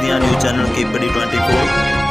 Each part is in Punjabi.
ਦੀਆਂ ਨਿਊਜ਼ ਚੈਨਲ ਕੇਪੀਡੀ 24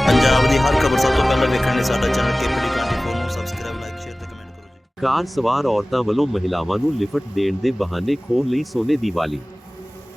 ਪੰਜਾਬ ਦੀ ਹਰ ਖਬਰ ਸਭ ਤੋਂ ਪਹਿਲਾਂ ਵੇਖਣ ਲਈ ਸਾਡਾ ਚੈਨਲ ਕੇਪੀਡੀ 24 ਨੂੰ ਸਬਸਕ੍ਰਾਈਬ ਲਾਈਕ ਸ਼ੇਅਰ ਤੇ ਕਮੈਂਟ ਕਰੋ ਜੀ। ਕਾਰ ਸਵਾਰ ਔਰਤਾਂ ਵੱਲੋਂ ਮਹਿਲਾਵਾਂ ਨੂੰ ਲਿਫਟ ਦੇਣ ਦੇ ਬਹਾਨੇ ਖੋਹ ਲਈ ਸੋਨੇ ਦੀ ਵਾਲੀ।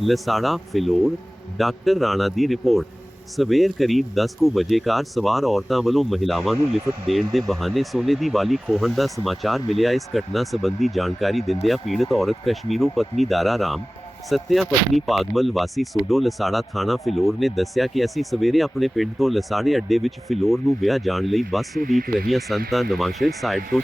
ਲਸਾੜਾ, ਫਿਲੌਰ, ਡਾਕਟਰ ਰਾਣਾ ਦੀ ਰਿਪੋਰਟ। ਸਵੇਰ ਕਰੀਬ 10 ਕੁ ਵਜੇ ਕਾਰ ਸਵਾਰ ਔਰਤਾਂ ਵੱਲੋਂ ਮਹਿਲਾਵਾਂ ਨੂੰ ਲਿਫਟ ਦੇਣ ਦੇ ਬਹਾਨੇ ਸੋਨੇ ਦੀ ਵਾਲੀ ਖੋਹਣ ਦਾ ਸਮਾਚਾਰ ਮਿਲਿਆ। ਇਸ ਘਟਨਾ ਸੰਬੰਧੀ ਜਾਣਕਾਰੀ ਦਿੰਦਿਆਂ ਪੀੜਤ ਔਰਤ ਕਸ਼ਮੀਰੋਂ ਪਤਨੀ ਦਾਰਾ ਰਾਮ ਸਤਿਆ ਪਤਨੀ ਪਾਗਮਲ ਵਾਸੀ ਸੋਡੋ ਲਸਾੜਾ ਥਾਣਾ ਫਿਲੌਰ ਨੇ ਦੱਸਿਆ ਕਿ ਅਸੀਂ ਸਵੇਰੇ ਆਪਣੇ ਪਿੰਡ ਤੋਂ ਲਸਾੜੇ ਅੱਡੇ ਵਿੱਚ ਫਿਲੌਰ ਨੂੰ ਵਿਆਹ ਜਾਣ ਲਈ ਬੱਸ ਉਡੀਕ ਰਹੀਆਂ ਸਨ ਤਾਂ ਨਵਾਂਸ਼ਹਿਰ ਸਾਈਡ ਤੋਂ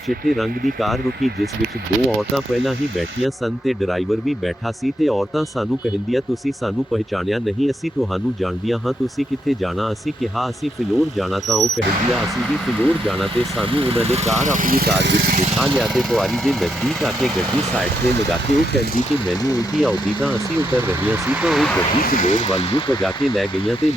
ਚਿੱਟੇ ਰੰਗ ਦੀ ਕਾਰ ਰੁਕੀ ਜਿਸ ਵਿੱਚ ਦੋ ਔਰਤਾਂ ਪਹਿਲਾਂ ਹੀ ਬੈਠੀਆਂ ਸਨ ਤੇ ਡਰਾਈਵਰ ਵੀ ਬੈਠਾ ਸੀ ਤੇ ਔਰਤਾਂ ਸਾਨੂੰ ਕਹਿੰਦੀਆਂ, ਤੁਸੀਂ ਸਾਨੂੰ ਪਹਿਚਾਣਿਆ ਨਹੀਂ, ਅਸੀਂ ਤੁਹਾਨੂੰ ਜਾਣਦੀਆਂ ਹਾਂ, ਤੁਸੀਂ ਕਿੱਥੇ ਜਾਣਾ? ਅਸੀਂ ਕਿਹਾ, ਅਸੀਂ ਫਿਲੌਰ ਜਾਣਾ ਤਾਂ ਉਹ ਕਹਿੰਦੀਆਂ, ਅਸੀਂ ਵੀ ਫਿਲੌਰ ਜਾਣਾ ਤੇ ਸਾਨੂੰ ਉਹਨਾਂ ਨੇ ਕਾਰ ਆਪਣੀ ਕਾਰ ਵਿੱਚ ਬਿਠਾ ਲਿਆ ਤੇ ਕੁਆਰੀ ਦੇ ਨਜ਼ਦੀਕ ਆ ਕੇ ਗੱਡੀ ਸਾਈਡ ਤੇ ਲਗਾ ਕੇ ਉਹ ਕਹਿੰਦੀ ਕਿ ਮੈਨੂੰ ਉਲਟੀ ਆਉਂਦੀ ਤਾਂ ਅਸੀਂ ਉਤਰ ਰਹੀਆਂ ਸੀ ਤਾਂ ਉਹ ਗੱਡੀ ਫਿਲੌਰ ਵੱਲ ਨੂੰ ਭਜਾ ਕੇ ਲੈ ਗਈਆਂ ਤੇ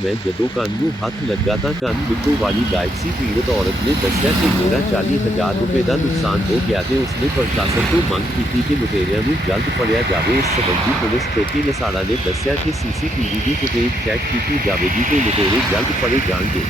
ਮੈਂ ਜਦੋਂ ਕੰਨ ਨੂੰ ਹੱਥ ਲੱਗਾ ਤਾਂ ਕੰਨ ਵਿੱਚੋਂ ਵਾਲੀ ਗਾਇਬ ਸੀ ਪੀੜਤ ਔਰਤ ਨੇ ਦੱਸਿਆ ਕਿ ਮੇਰਾ 40000 ਰੁਪਏ ਦਾ ਨੁਕਸਾਨ ਹੋ ਗਿਆ ਤੇ ਉਸਨੇ ਪ੍ਰਸ਼ਾਸਨ ਤੋਂ ਮੰਗ ਕੀਤੀ ਕਿ ਲੁਟੇਰਿਆਂ ਨੂੰ ਜਲਦ ਫੜਿਆ ਜਾਵੇ। ਇਸ ਸਬੰਧੀ ਪੁਲਿਸ ਚੌਕੀ ਨਸਾੜਾ ਨੇ ਦੱਸਿਆ ਕਿ ਸੀਸੀਟੀਵੀ ਦੀ ਫੁਟੇਜ ਚੈੱਕ ਕੀਤੀ ਜਾਵੇਗੀ ਤੇ ਲੁਟੇਰੇ ਜਲਦ ਫੜੇ ਜਾਣਗੇ।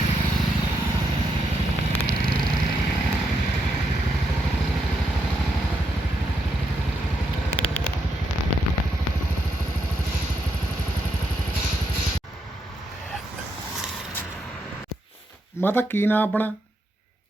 ਮਾਤਾ ਕੀ ਨਾਂ ਆਪਣਾ?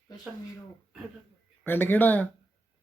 ਕਸ਼ਮੀਰੋਂ ਪਿੰਡ ਕਿਹੜਾ ਆ?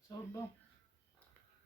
ਸੋਡੋ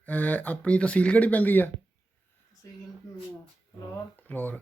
ਅਹ ਆਪਣੀ ਤਹਿਸੀਲ ਕਿਹੜੀ ਪੈਂਦੀ ਆ? ਤਹਿਸੀਲ ਨੂੰ ਫਲੋਰ। ਫਲੋਰ।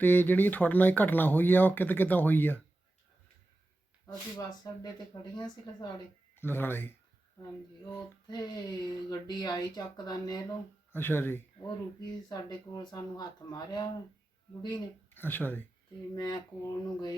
ਤੇ ਜਿਹੜੀ ਤੁਹਾਡੇ ਨਾਲ ਇਹ ਘਟਨਾ ਹੋਈ ਆ ਉਹ ਕਿਤੇ ਕਿਦਾਂ ਹੋਈ ਆ? ਅਸੀਂ ਬੱਸ ਅੱਡੇ ਤੇ ਖੜੀਆਂ ਸੀ ਲਸਾੜੇ ਨਸਾਲੇ ਹਾਂਜੀ ਉਹ ਉੱਥੇ ਗੱਡੀ ਆਈ ਚੱਕਦਾਨੇ ਨੂੰ। ਅੱਛਾ ਜੀ। ਉਹ ਰੁਕੀ ਸਾਡੇ ਕੋਲ ਸਾਨੂੰ ਹੱਥ ਮਾਰਿਆ ਬੁੜੀ ਨੇ। ਅੱਛਾ ਜੀ। ਤੇ ਮੈਂ ਕੋਲ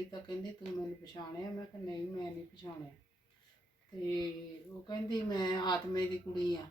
ਨੂੰ ਤਾਂ ਕਹਿੰਦੀ ਤੂੰ ਮੈਨੂੰ ਪਛਾਣਿਆ। ਮੈਂ ਕਿਹਾ, ਨਹੀਂ, ਮੈਂ ਨਹੀਂ ਪਛਾਣਿਆ। ਤੇ ਉਹ ਕਹਿੰਦੀ, ਮੈਂ ਆਤਮੇ ਦੀ ਕੁੜੀ ਆ।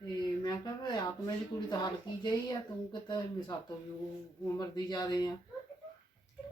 ਤੇ ਮੈਂ ਕਿਹਾ, ਵੀ, ਆਤਮੇ ਦੀ ਕੁੜੀ ਤਾਂ ਹਲਕੀ ਜਿਹੀ ਆ। ਤੂੰ ਕਿਤੇ ਮਿਸਾਤੋਂ ਵੀ ਉ- ਉਮਰ ਦੀ ਜ਼ਿਆਦੇ ਆ।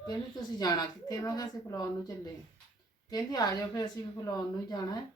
ਕਹਿੰਦੀ, ਤੁਸੀਂ ਜਾਣਾ ਕਿੱਥੇ? ਮੈਂ ਕਿਹਾ, ਅਸੀਂ ਫਲੋਰ ਨੂੰ ਚੱਲੇ ਹਾਂ। ਕਹਿੰਦੀ, ਆ ਜਾਓ ਫਿਰ, ਅਸੀਂ ਵੀ ਫਲੋਰ ਨੂੰ ਹੀ ਜਾਣਾ ਹੈ।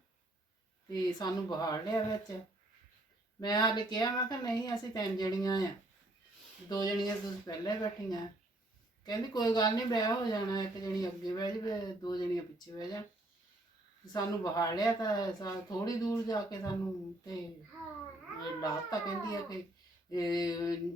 ਤੇ ਸਾਨੂੰ ਬਹਾੜ ਲਿਆ ਵਿੱਚ। ਮੈਂ ਹਾਲੇ ਕਿਹਾ, ਮੈਂ ਕਿਹਾ, ਨਹੀਂ, ਅਸੀਂ ਤਿੰਨ ਜਣੀਆਂ ਆ। ਦੋ ਜਣੀਆਂ ਤੁਸੀਂ ਪਹਿਲਾਂ ਹੀ ਬੈਠੀਆਂ। ਕਹਿੰਦੀ ਕੋਈ ਗੱਲ ਨਹੀਂ ਬਹਿ ਹੋ ਜਾਣਾ ਇੱਕ ਜਣੀ ਅੱਗੇ ਬਹਿ ਜਾਵੇ ਦੋ ਜਣੀਆਂ ਪਿੱਛੇ ਬਹਿ ਜਾ ਸਾਨੂੰ ਬਹਾੜ ਲਿਆ ਤਾਂ ਥੋੜੀ ਦੂਰ ਜਾ ਕੇ ਸਾਨੂੰ ਤੇ ਲਾਤਾ ਕਹਿੰਦੀ ਆ ਕਿ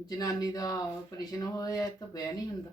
ਜਨਾਨੀ ਦਾ ਆਪਰੇਸ਼ਨ ਹੋਇਆ ਤਾਂ ਬਹਿ ਨਹੀਂ ਹੁੰਦਾ।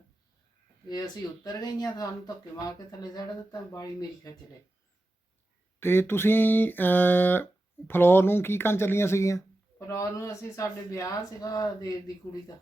ਤੇ ਅਸੀਂ ਉੱਤਰ ਗਈਆਂ ਸਾਨੂੰ ਧੱਕੇ ਮਾਰ ਕੇ ਥੱਲੇ ਸੜ ਦਿੱਤਾ ਬਾੜੀ ਮੇਰੀ ਖਿੱਚ ਲਈ। ਤੇ ਤੁਸੀਂ ਫਲੋਰ ਨੂੰ ਕੀ ਕਰਨ ਚੱਲੀਆਂ ਸੀਗੀਆਂ? ਪਰ ਨੂੰ ਅਸੀਂ ਸਾਡੇ ਵਿਆਹ ਸੀਗਾ ਦੇਰ ਦੀ ਕੁੜੀ ਦਾ।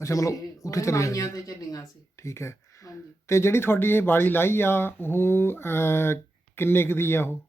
ਅੱਛਾ ਮਤਲਬ ਉੱਥੇ ਉਹ ਚੱਲੀਆਂ ਮਾਈਆਂ ਤੇ ਚੱਲੀਆਂ ਸੀ। ਠੀਕ ਹੈ। ਹਾਂਜੀ। ਤੇ ਜਿਹੜੀ ਤੁਹਾਡੀ ਇਹ ਵਾਲੀ ਲਾਈ ਆ ਉਹ ਅਹ, ਕਿੰਨੇ ਕੁ ਦੀ ਆ ਉਹ?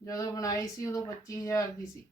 ਜਦੋਂ ਬਣਾਈ ਸੀ ਉਦੋਂ 25000 ਦੀ ਸੀ।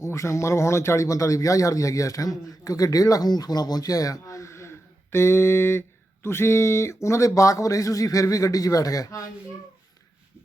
ਉਸ ਟਾਈਮ ਮਤਲਬ ਹੁਣ 40 45 50 ਹਜ਼ਾਰ ਦੀ ਹੈਗੀ ਆ ਇਸ ਟਾਈਮ ਕਿਉਂਕਿ 1.5 ਲੱਖ ਨੂੰ ਸੋਨਾ ਪਹੁੰਚਿਆ ਆ। ਹਾਂਜੀ ਹਾਂਜੀ। ਤੇ ਤੁਸੀਂ ਉਹਨਾਂ ਦੇ ਬਾਕਵ ਨਹੀਂ ਸੀ ਤੁਸੀਂ ਫਿਰ ਵੀ ਗੱਡੀ 'ਚ ਬੈਠ ਗਏ? ਹਾਂਜੀ।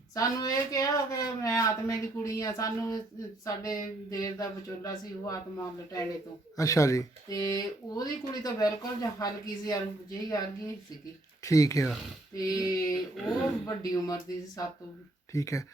ਸਾਨੂੰ ਇਹ ਕਿਹਾ ਕਿ ਮੈਂ ਆਤਮੇ ਦੀ ਕੁੜੀ ਆ ਸਾਨੂੰ ਸਾਡੇ ਦੇਰ ਦਾ ਵਿਚੋਲਾ ਸੀ ਉਹ ਆਤਮਾ ਲਟੈਣੇ ਤੋਂ। ਅੱਛਾ ਜੀ। ਤੇ ਉਹਦੀ ਕੁੜੀ ਤਾਂ ਬਿਲਕੁਲ ਜ ਹਲਕੀ ਸੀ ਯਾਰ ਜਿਹੀ ਯਾਰ ਗਈ ਸੀਗੀ। ਠੀਕ ਹੈ ਤੇ ਉਹ ਵੱਡੀ ਉਮਰ ਦੀ ਸੀ ਸਾਤੋਂ ਵੀ। ਠੀਕ ਹੈ।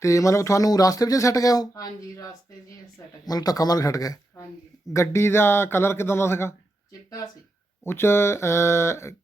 ਤੇ ਮਤਲਬ ਤੁਹਾਨੂੰ ਰਸਤੇ ਵਿੱਚ ਸੱਟ ਗਿਆ ਉਹ? ਹਾਂਜੀ ਰਸਤੇ ਜੀ ਸੈਟ ਗਿਆ। ਮਤਲਬ ਧੱਕਾ ਮਾਰ ਕੇ ਛੱਡ ਗਏ? ਹਾਂਜੀ। ਗੱਡੀ ਦਾ ਕਲਰ ਕਿਦਾਂ ਦਾ ਸੀਗਾ? ਚਿੱਟਾ ਸੀ। ਉਹ 'ਚ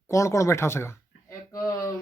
ਕੌਣ ਕੌਣ ਬੈਠਾ ਸੀਗਾ?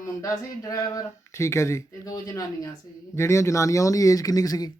ਮੁੰਡਾ ਸੀ ਡਰਾਈਵਰ ਠੀਕ ਹੈ ਜੀ। ਤੇ ਦੋ ਜਨਾਨੀਆਂ ਸੀ। ਜੀ ਜਿਹੜੀਆਂ ਜਨਾਨੀਆਂ ਉਹਨਾਂ ਦੀ ਏਜ ਕਿੰਨੀ ਕੁ ਸੀਗੀ?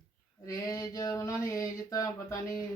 ਰੇਜ ਉਹਨਾਂ ਦੀ ਏਜ ਤਾਂ ਪਤਾ ਨਹੀਂ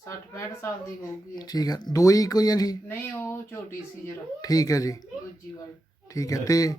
60 65 ਸਾਲ ਦੀ ਹੋਊਗੀ। ਠੀਕ ਹੈ। ਦੋ ਹੀ ਕੋਈ ਸੀ? ਨਹੀਂ ਉਹ ਛੋਟੀ ਸੀ ਜਰਾ। ਠੀਕ ਹੈ ਜੀ। ਦੂਜੀ ਵਾਲੀ। ਠੀਕ ਹੈ। ਤੇ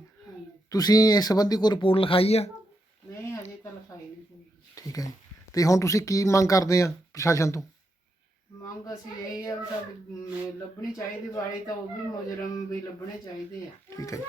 ਤੁਸੀਂ ਇਸ ਸੰਬੰਧੀ ਕੋਈ ਰਿਪੋਰਟ ਲਿਖਾਈ ਆ? ਨਹੀਂ ਹਜੇ ਤਾਂ ਲਿਖਾਈ ਨਹੀਂ ਕੋਈ। ਠੀਕ ਹੈ ਜੀ। ਤੇ ਹੁਣ ਤੁਸੀਂ ਕੀ ਮੰਗ ਕਰਦੇ ਆ ਪ੍ਰਸ਼ਾਸਨ ਤੋਂ? ਮੰਗ ਅਸੀਂ ਇਹ ਆ ਵੀ ਸਾਡੀ ਮ, ਲੱਭਣੀ ਚਾਹੀਦੀ ਵਾਲੀ ਤਾਂ ਉਹ ਵੀ ਮੁਜਰਮ ਵੀ ਲੱਭਣੇ ਚਾਹੀਦੇ ਆ। ਠੀਕ ਹੈ ਜੀ।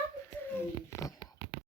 Thank you.